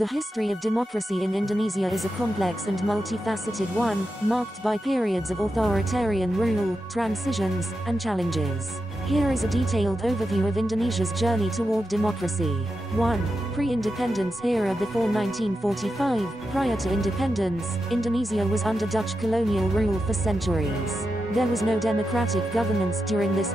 The history of democracy in Indonesia is a complex and multifaceted one, marked by periods of authoritarian rule, transitions, and challenges. Here is a detailed overview of Indonesia's journey toward democracy. 1. Pre-independence era before 1945. Prior to independence, Indonesia was under Dutch colonial rule for centuries. There was no democratic governance during this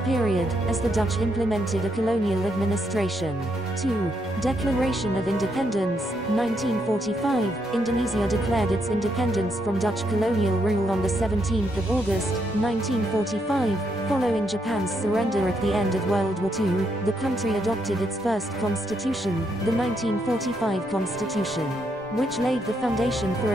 period, as the Dutch implemented a colonial administration. 2. Declaration of Independence, 1945, Indonesia declared its independence from Dutch colonial rule on the 17th of August, 1945, Following Japan's surrender at the end of World War II, the country adopted its first constitution, the 1945 Constitution, which laid the foundation for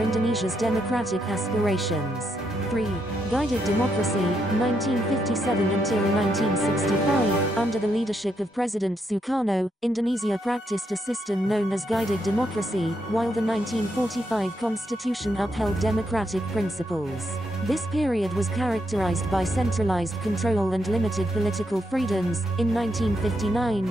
Indonesia's democratic aspirations. 3. Guided Democracy, 1957 until 1965. Under the leadership of President Sukarno, Indonesia practiced a system known as guided democracy, while the 1945 constitution upheld democratic principles. This period was characterized by centralized control and limited political freedoms. In 1959,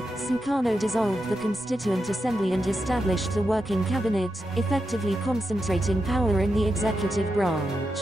Sukarno dissolved the Constituent Assembly and established a working cabinet, effectively concentrating power in the executive branch.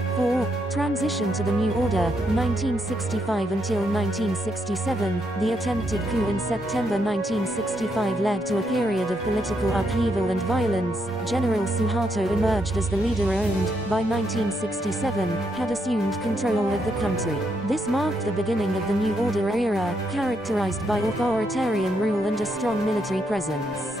4. Transition to the New Order, 1965 until 1967, the attempted coup in September 1965 led to a period of political upheaval and violence. General Suharto emerged as the leader and, by 1967, had assumed control of the country. This marked the beginning of the New Order era, characterized by authoritarian rule and a strong military presence.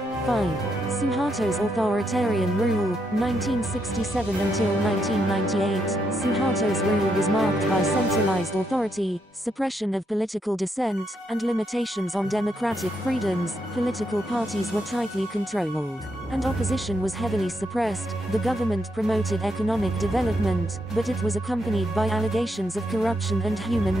5. Suharto's authoritarian rule, 1967 until 1998. Suharto's rule was marked by centralized authority, suppression of political dissent, and limitations on democratic freedoms. Political parties were tightly controlled, and opposition was heavily suppressed. The government promoted economic development, but it was accompanied by allegations of corruption and human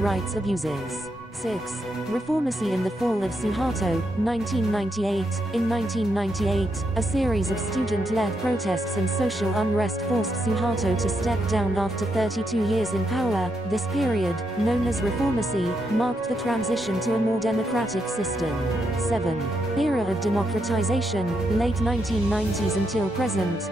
rights abuses. 6. Reformasi in the fall of Suharto, 1998. In 1998, a series of student-led protests and social unrest forced Suharto to step down after 32 years in power. This period, known as Reformasi, marked the transition to a more democratic system. 7. Era of democratization, late 1990s until present,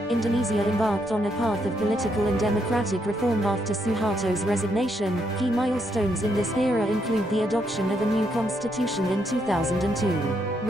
Indonesia embarked on a path of political and democratic reform after Suharto's resignation. Key milestones in this era include the adoption of a new constitution in 2002,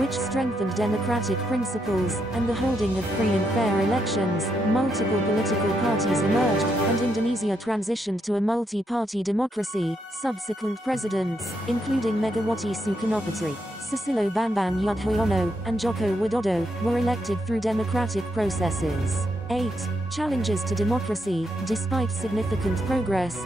which strengthened democratic principles, and the holding of free and fair elections. Multiple political parties emerged, and Indonesia transitioned to a multi-party democracy. Subsequent presidents, including Megawati Sukarnoputri, Susilo Bambang Yudhoyono, and Joko Widodo, were elected through democratic processes. 8. Challenges to democracy. Despite significant progress,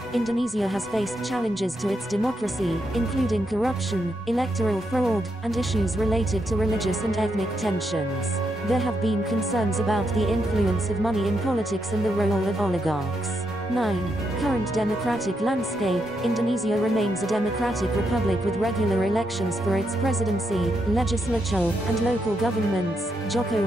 Indonesia has faced challenges to its democracy, including corruption, electoral fraud, and issues related to religious and ethnic tensions. There have been concerns about the influence of money in politics and the role of oligarchs. 9. Current democratic landscape. Indonesia remains a democratic republic with regular elections for its presidency, legislature, and local governments. Joko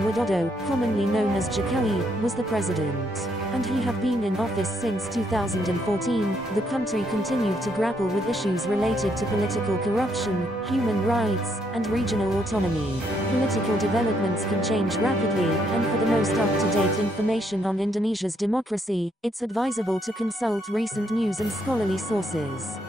Widodo, commonly known as Jokowi, was the president. And he had been in office since 2014. The country continued to grapple with issues related to political corruption, human rights, and regional autonomy. Political developments can change rapidly, and for the most up-to-date information on Indonesia's democracy, it's advisable to consult recent news and scholarly sources.